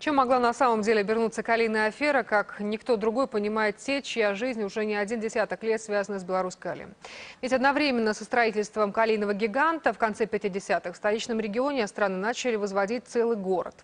Чем могла на самом деле обернуться калийная афера, как никто другой понимает те, чья жизнь уже не один десяток лет связана с белорусской калием. Ведь одновременно со строительством калийного гиганта в конце 50-х в столичном регионе страны начали возводить целый город.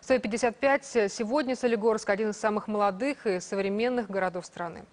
В свои 55 сегодня Солигорск – один из самых молодых и современных городов страны.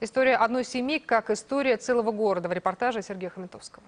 История одной семьи, как история целого города в репортаже Сергея Хамитовского.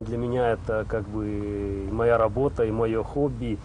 Для меня это как бы моя работа, и мое хобби,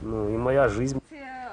ну, и моя жизнь.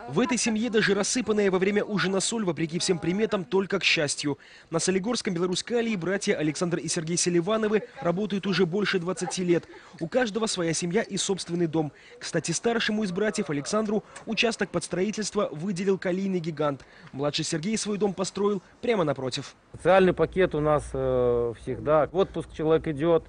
В этой семье даже рассыпанная во время ужина соль, вопреки всем приметам, только к счастью. На Солигорском Белорусскалии братья Александр и Сергей Селивановы работают уже больше 20 лет. У каждого своя семья и собственный дом. Кстати, старшему из братьев Александру участок под строительство выделил калийный гигант. Младший Сергей свой дом построил прямо напротив. Социальный пакет у нас э, всегда. В отпуск человек идет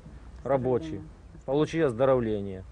рабочий, получи оздоровление.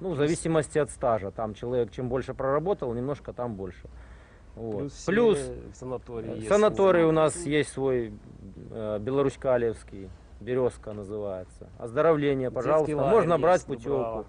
Ну, в зависимости от стажа. Там человек чем больше проработал, немножко там больше. Вот. Плюс, Плюс э, санаторий. санаторий у нас есть свой э, Белоруськалевский, Березка называется. Оздоровление, пожалуйста, лагерь можно брать путевку. Дубрава.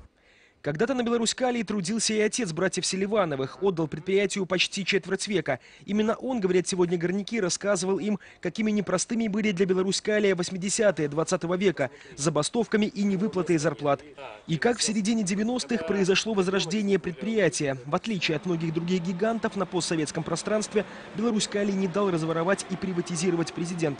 Когда-то на Беларуськалии трудился и отец братьев Селивановых, отдал предприятию почти четверть века. Именно он, говорят сегодня горняки, рассказывал им, какими непростыми были для Беларуськалия 80-е 20 века, с забастовками и невыплатой зарплат. И как в середине 90-х произошло возрождение предприятия. В отличие от многих других гигантов на постсоветском пространстве, Беларуськалий не дал разворовать и приватизировать президент.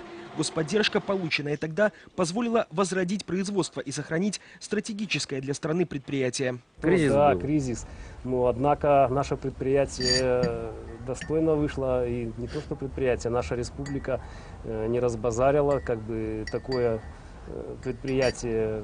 Господдержка, полученная тогда, позволила возродить производство и сохранить стратегическое для страны предприятие. Ну Кризис да, был. кризис. Но однако наше предприятие достойно вышло. И не то, что предприятие, наша республика э, не разбазарила как бы такое э, предприятие.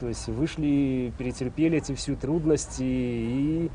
То есть вышли, перетерпели эти всю трудности и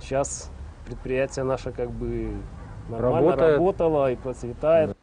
сейчас предприятие наше как бы нормально Работает. работало и процветает.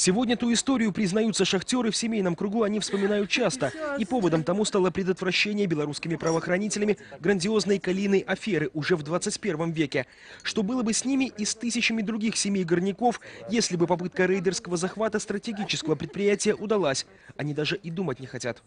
Сегодня ту историю, признаются шахтеры, в семейном кругу они вспоминают часто. И поводом тому стало предотвращение белорусскими правоохранителями грандиозной калийной аферы уже в 21 веке. Что было бы с ними и с тысячами других семей горняков, если бы попытка рейдерского захвата стратегического предприятия удалась? Они даже и думать не хотят.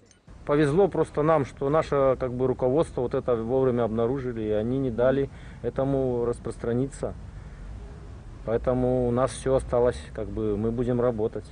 Повезло просто нам, что наше как бы руководство вот это вовремя обнаружили, и они не дали этому распространиться. Поэтому у нас все осталось, как бы мы будем работать.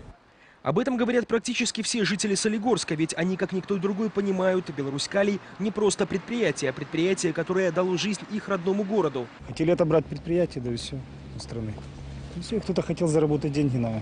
Об этом говорят практически все жители Солигорска, ведь они, как никто другой, понимают, Беларусь-Калий не просто предприятие, а предприятие, которое дало жизнь их родному городу. Хотели отобрать предприятие, да и все, у страны. И все, кто-то хотел заработать деньги на,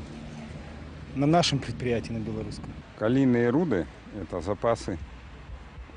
на нашем предприятии, на белорусском. Калийные руды – это запасы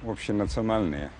общенациональные.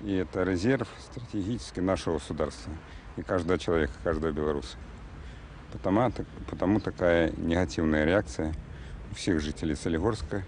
И это резерв стратегический нашего государства. И каждого человека, каждого белоруса. Потому, потому такая негативная реакция у всех жителей Солигорска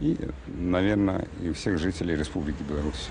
и, наверное, и у всех жителей Республики Беларусь.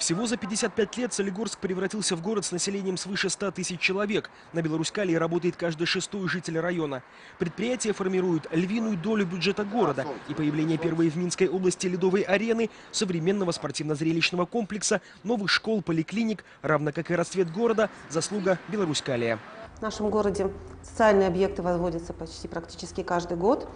Всего за 55 лет Солигорск превратился в город с населением свыше 100 тысяч человек. На Беларусь-Калии работает каждый шестой житель района. Предприятие формирует львиную долю бюджета города. И появление первой в Минской области ледовой арены, современного спортивно-зрелищного комплекса, новых школ, поликлиник, равно как и расцвет города, заслуга Беларусь-Калия. В нашем городе социальные объекты возводятся почти практически каждый год.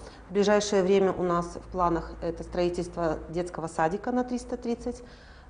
В ближайшее время у нас в планах это строительство детского садика на 330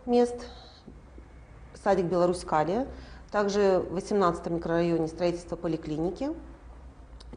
мест, садик Беларусь-Калия, также в 18 микрорайоне строительство поликлиники.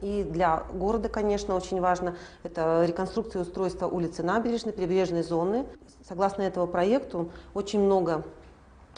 И для города, конечно, очень важно это реконструкция и устройство улицы Набережной, прибрежной зоны. Согласно этому проекту, очень много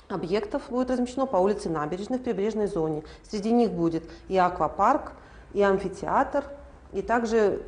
объектов будет размещено по улице Набережной в прибрежной зоне. Среди них будет и аквапарк, и амфитеатр, и также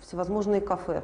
всевозможные кафе.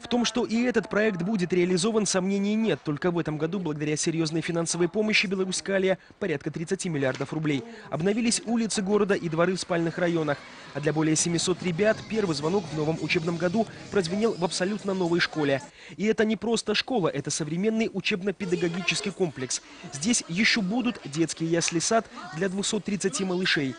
В том, что и этот проект будет реализован, сомнений нет. Только в этом году, благодаря серьезной финансовой помощи Беларусь-Калия, порядка 30 миллиардов рублей, обновились улицы города и дворы в спальных районах. А для более 700 ребят первый звонок в новом учебном году прозвенел в абсолютно новой школе. И это не просто школа, это современный учебно-педагогический комплекс. Здесь еще будут детские ясли-сад для 230 малышей.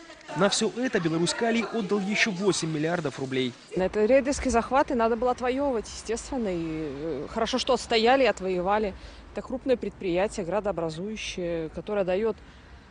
На все это Беларусь-Калий отдал еще 8 миллиардов рублей. На это рейдерские захваты надо было отвоевывать, естественно. И э, хорошо, что отстояли и отвоевали. Это крупное предприятие, градообразующее, которое дает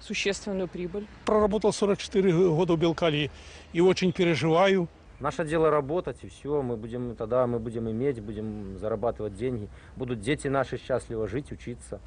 существенную прибыль. Проработал 44 года в Белкалии и очень переживаю. Наше дело работать, и все, мы будем тогда мы будем иметь, будем зарабатывать деньги. Будут дети наши счастливо жить, учиться.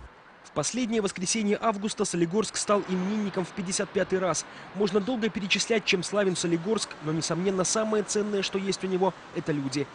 В последнее воскресенье августа Солигорск стал именинником в 55-й раз. Можно долго перечислять, чем славен Солигорск, но, несомненно, самое ценное, что есть у него – это люди.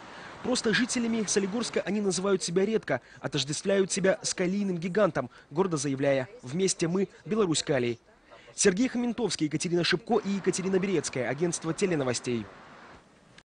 Просто жителями Солигорска они называют себя редко, отождествляют себя с гигантом, гордо заявляя «Вместе мы – Беларусь Калий». Сергей Хаментовский, Екатерина Шипко и Екатерина Берецкая. Агентство теленовостей.